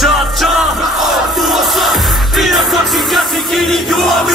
Çat çat Ağır durasın Bir de kaçın gelsin yeni yuva